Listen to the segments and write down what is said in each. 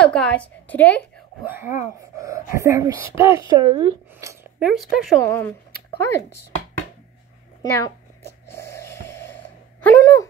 up, guys? Today we have a very special, very special um cards. Now, I don't know.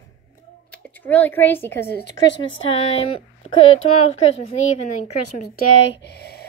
It's really crazy because it's Christmas time. Tomorrow's Christmas Eve and then Christmas Day.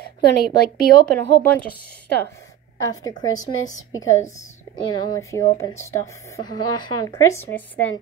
I'm gonna like be open a whole bunch of stuff after Christmas because you know if you open stuff on Christmas then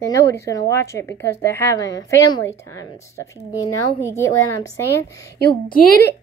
then nobody's gonna watch it because they're having family time and stuff. You know, you get what I'm saying? You get it?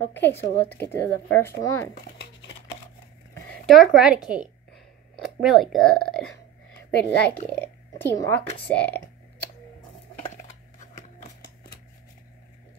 Okay, so let's get to the first one. Dark Raticate. Really good. Really like it. Team Rocket set.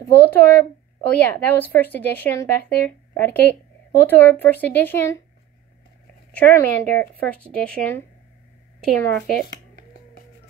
Voltorb. Oh yeah, that was first edition back there. Raticate. Voltorb first edition. Charmander first edition. Team Rocket.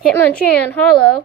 Hitmonchan, Holo,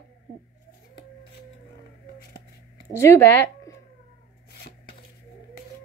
Zubat,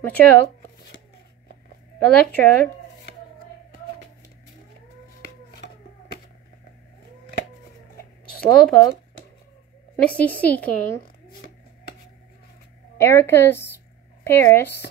Machoke, Electrode, Slowpoke, Misty Seaking, Erica's Paras,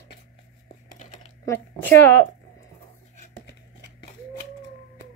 Machop,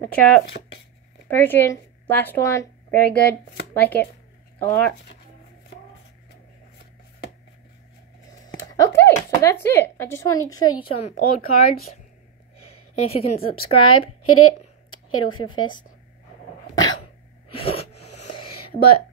Machop, Persian, last one. Very good. Like it a lot. Okay, so that's it. I just wanted to show you some old cards. And if you can subscribe, hit it. Hit it with your fist. but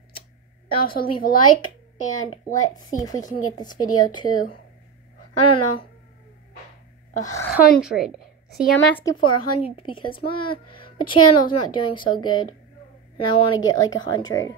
also leave a like. And let's see if we can get this video to, I don't know, a hundred. See, I'm asking for a hundred because my, my channel is not doing so good and I want to get like a hundred.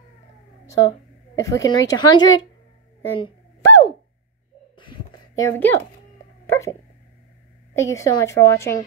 So if we can reach a hundred, then boom! There we go. Perfect. Thank you so much for watching.